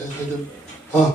Efendim, ha.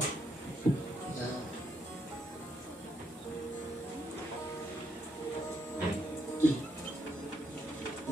Ee,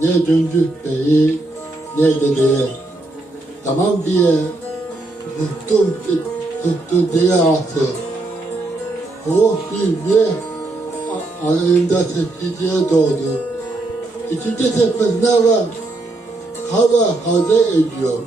Ne döndü beyi, ne dedeye. Tamam diye tuttum, tuttu diye attı. Oh bir ne alemde tepkiye doğdu. İkinci tepesine var. Hava hazır ediyor.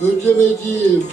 Hücremeciğim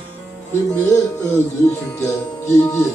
bilmeye öldü şimdi giydi.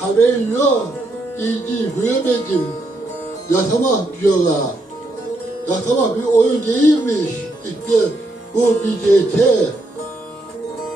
Haber yok. İlgi hüyemedim. Yatamak diyorlar. Yatamak bir oyun değilmiş. İşte bu bir gece.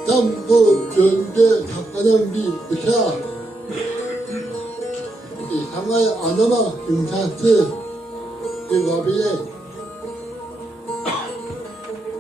Tam bu gönlde saklanan bir bıçak. İnsanlar anlama imkansız bir kabile.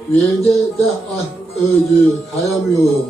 Yüreğimde de aşk öldü, sayamıyorum.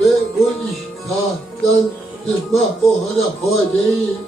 Ve bu iş sağdan çıkmak o kadar kolay değil.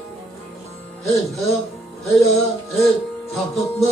Her taraf, her yere, her sapıtma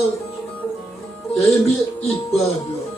derin bir ilk bırakıyor.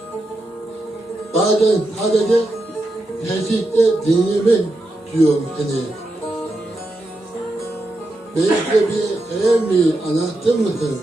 Bazen sadece sessizde dinlemek diyorum seni. Belki bir eğer mi anlattın mısın?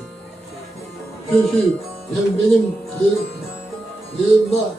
Çünkü sen benim kız, kızma,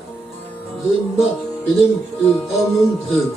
kızma benim kızamımsın.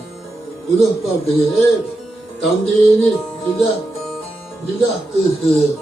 Unutma beni hep. Dandini silah, silah ısığı.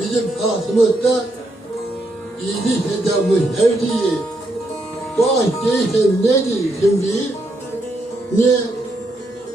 Bizim karşımızda iyilik edilmiş her şeyi. Bu aşk değilse nedir şimdi? Ne?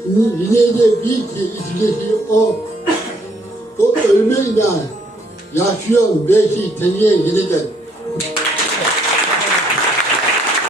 Yine de bir ki içindeki o, o ölmeyle yaşıyorum belki seneye yeniden.